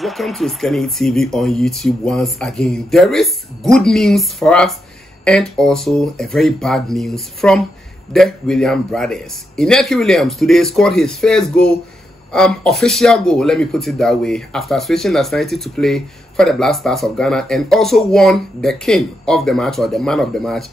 Welcome to Osikani TV on YouTube once again. There is good news for us and also a very bad news from the Williams brothers. Inaki Williams today scored his first goal, um, official goal, let me put it that way, after switching nationality to play for the Black Stars of Ghana and also won the king of the match or the man of the match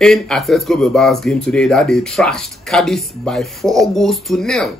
in Atletico Bilbao's game today that they trashed Cadiz by four goals to nil.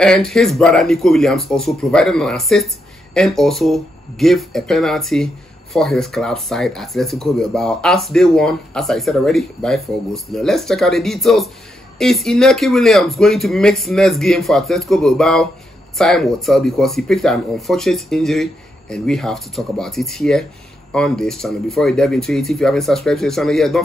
And his brother Nico Williams also provided an assist and also gave a penalty for his club side Atletico Bilbao as they won, as I said already, by four goals. Now let's check out the details. Is Inaki Williams going to mix next game for Atletico Bilbao? Time will tell because he picked an unfortunate injury and we have to talk about it here on this channel. Before we dive into it, if you haven't subscribed to the channel yet, don't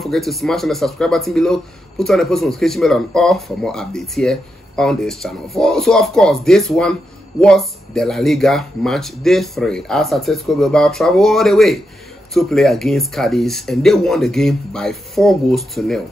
forget to smash on the subscribe button below, put on the post notification bell on all for more updates here on this channel. So of course, this one was the La Liga match day three as Atletico Bilbao traveled all the way to play against Cadiz and they won the game by four goals to nil.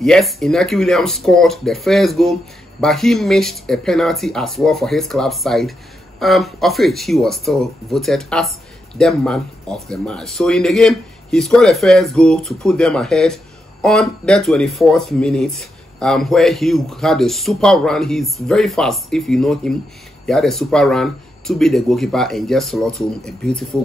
Yes, Inaki Williams scored the first goal, but he missed a penalty as well for his club side, um, of which he was still voted as the man of the match. So in the game, he scored a first goal to put them ahead on the 24th minute, um, where he had a super run. He's very fast if you know him he had a super run to be the goalkeeper and just slot home a beautiful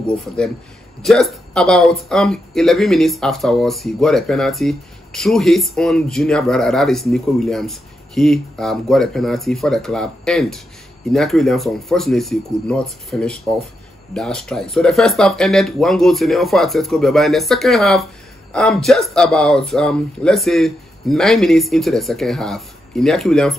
goal for them. Just about um 11 minutes afterwards, he got a penalty through his own junior brother, that is Nico Williams. He um, got a penalty for the club, and Inaki Williams unfortunately could not finish off that strike. So the first half ended one goal to nil for Atletico Bilbao, and the second half, um, just about um, let's say nine minutes into the second half, Inaki Williams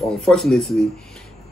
unfortunately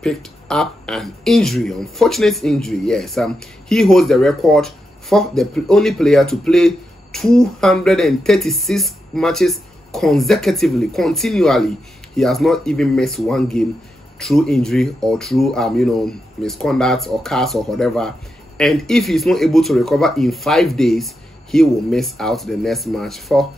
picked up an injury, unfortunate injury. Yes, um, he holds the record for the only player to play 236 matches consecutively, continually. He has not even missed one game through injury or through um you know misconduct or cast or whatever. And if he's not able to recover in five days, he will miss out the next match for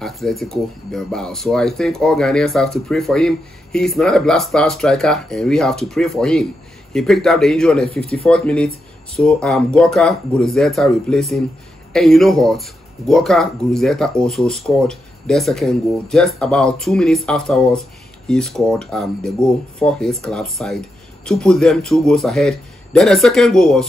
Atletico Bilbao. So I think all Ghanaians have to pray for him. He's not a Black Star striker, and we have to pray for him. He picked up the injury on the 54th minute, so um, Gorka Guruzeta replaced him. And you know what? Gorka Guruzeta also scored the second goal. Just about two minutes afterwards, he scored um, the goal for his club side to put them two goals ahead. Then the second goal was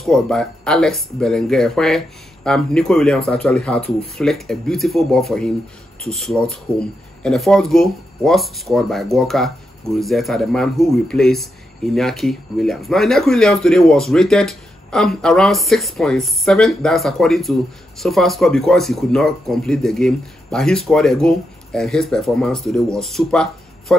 scored by Alex Berenguer, where um, Nico Williams actually had to flick a beautiful ball for him to slot home. And the fourth goal was scored by Gorka Guruzeta, the man who replaced Inaki Williams. Now, Inaki Williams today was rated um, around 6.7. That's according to SofaScore because he could not complete the game. But he scored a goal and his performance today was super for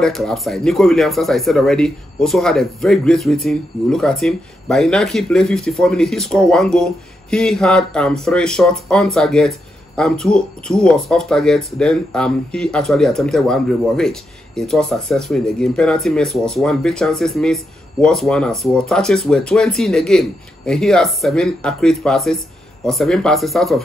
the club side. Nico Williams, as I said already, also had a very great rating. You look at him. But Inaki played 54 minutes. He scored one goal. He had um, three shots on target um two two was off target then um he actually attempted one dribble of which it was successful in the game. Penalty miss was one big chances miss was one as well. Touches were 20 in the game and he has seven accurate passes or seven passes out of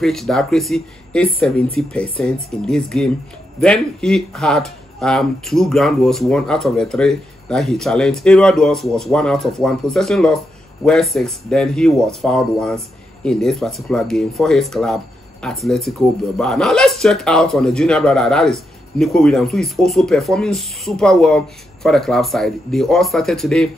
which the accuracy is 70 percent in this game. Then he had um two ground was one out of the three that he challenged. Area duels was one out of one. Possession loss were six then he was fouled once in this particular game for his club Atletico Bilbao. Now let's check out on the junior brother that is Nico Williams, who is also performing super well for the club side. They all started today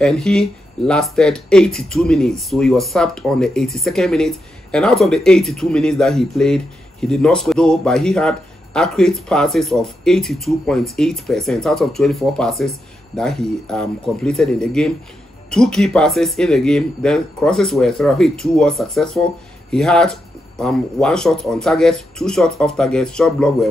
and he lasted 82 minutes. So he was sapped on the 82nd minute. And out of the 82 minutes that he played, he did not score though, but he had accurate passes of 82.8% out of 24 passes that he um, completed in the game. Two key passes in the game, then crosses were thrown. Two was successful. He had um, one shot on target, two shots off target, shot block were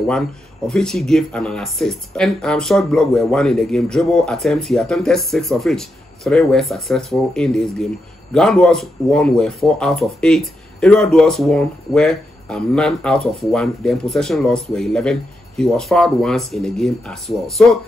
one, of which he gave an assist. And um, shot block were one in the game. Dribble attempts, he attempted six of which three were successful in this game. Ground duels one were four out of eight. Aerial duels one were um, none out of one. Then possession lost were 11. He was fouled once in the game as well. So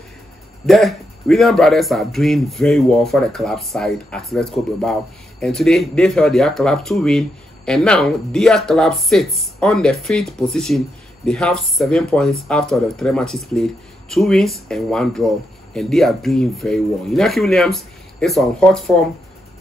the William brothers are doing very well for the club side at Atletico Bilbao. And today they've held their club to win and now their club sits on the fifth position. They have seven points after the three matches played, two wins and one draw, and they are doing very well. Inaki Williams is on hot form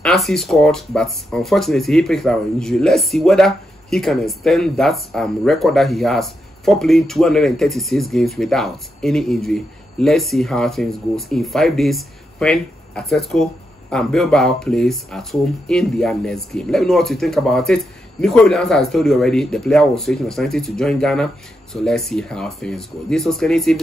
as he scored, but unfortunately he picked up an injury. Let's see whether he can extend that um, record that he has for playing 236 games without any injury. Let's see how things goes in five days when Atletico and Bilbao plays at home in their next game. Let me know what you think about it. Nico Williams has told you already, the player was switching waiting for to join Ghana. So let's see how things go. This was Kenny TV.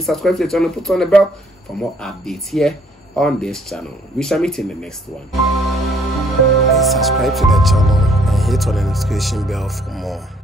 Subscribe to the channel, put on the bell for more updates here on this channel. We shall meet in the next one. Subscribe to the channel and hit on the notification bell for more.